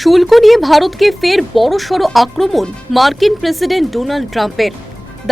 শুল্ক নিয়ে ভারতকে ফের বড়সড় আক্রমণ মার্কিন প্রেসিডেন্ট ডোনাল্ড ট্রাম্পের।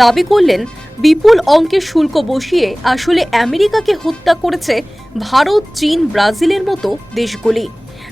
দাবি করলেন, বিপুল অঙ্কের শুল্ক বসিয়ে আসলে আমেরিকাকে হত্যা করেছে ভারত, চীন, ব্রাজিলের মতো দেশগুলি।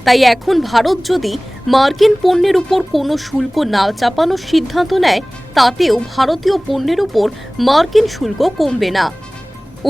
তাই এখন ভারত যদি মার্কিন পণ্যের উপর কোনো শুল্ক না চাপানোর সিদ্ধান্ত নেয়, তাতেও ভারতীয় পণ্যের উপর মার্কিন শুল্ক কমবে না।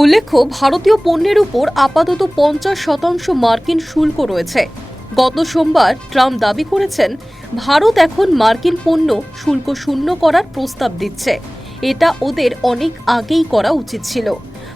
উল্লেখ্য, ভারতীয় পণ্যের উপর আপাতত পঞ্চাশ শতাংশ মার্কিন শুল্ক রয়েছে। গত সোমবার ট্রাম্প দাবি করেছেন, ভারত এখন মার্কিন পণ্য শুল্ক শূন্য করার প্রস্তাব দিচ্ছে। এটা ওদের অনেক আগেই করা উচিত ছিল।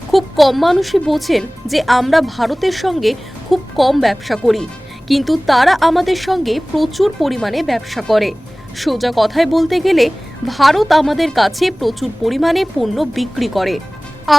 খুব কম মানুষই বোঝেন যে আমরা ভারতের সঙ্গে খুব কম ব্যবসা করি, কিন্তু তারা আমাদের সঙ্গে প্রচুর পরিমাণে ব্যবসা করে। সোজা কথায় বলতে গেলে, ভারত আমাদের কাছে প্রচুর পরিমাণে পণ্য বিক্রি করে।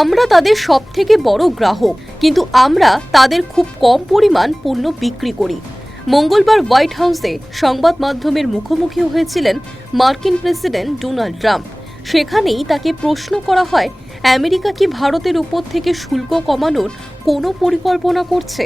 আমরা তাদের সব থেকে বড় গ্রাহক, কিন্তু আমরা তাদের খুব কম পরিমাণ পণ্য বিক্রি করি। মঙ্গলবার হোয়াইট হাউসে সংবাদ মাধ্যমের মুখোমুখি হয়েছিলেন মার্কিন প্রেসিডেন্ট ডোনাল্ড ট্রাম্প। সেখানেই তাকে প্রশ্ন করা হয়, আমেরিকা কি ভারতের উপর থেকে শুল্ক কমানোর কোনো পরিকল্পনা করছে?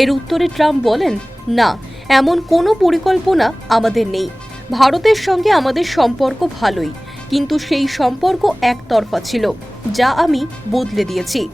এর উত্তরে ট্রাম্প বলেন, না, এমন কোনো পরিকল্পনা আমাদের নেই। ভারতের সঙ্গে আমাদের সম্পর্ক ভালোই, কিন্তু সেই সম্পর্ক একতরফা ছিল, যা আমি বদলে দিয়েছি।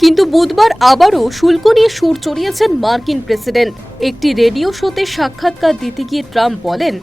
কিন্তু বুধবার আবারও শুল্ক নিয়ে সুর চড়িয়েছেন মার্কিন প্রেসিডেন্ট। একটি রেডিও শোতে সাক্ষাৎকার দিতে গিয়ে ট্রাম্প বলেন,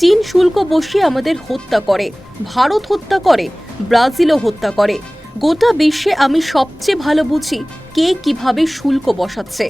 চীন শুল্ক বসিয়ে আমাদের হত্যা করে, ভারত হত্যা করে, ব্রাজিলও হত্যা করে। গোটা বিশ্বে আমি সবচেয়ে ভালো বুঝি কে কীভাবে শুল্ক বসাচ্ছে।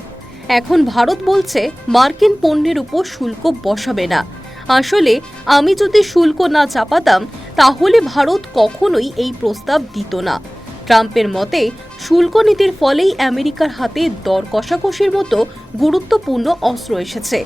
এখন ভারত বলছে, মার্কিন পণ্যের উপর শুল্ক বসাবে না। আসলে আমি যদি শুল্ক না চাপাতাম, তাহলে ভারত কখনোই এই প্রস্তাব দিত না। ট্রাম্পের মতে, শুল্ক নীতির ফলেই আমেরিকার হাতে দর কষাকষির মতো গুরুত্বপূর্ণ অস্ত্র এসেছে।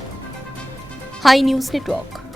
High news network.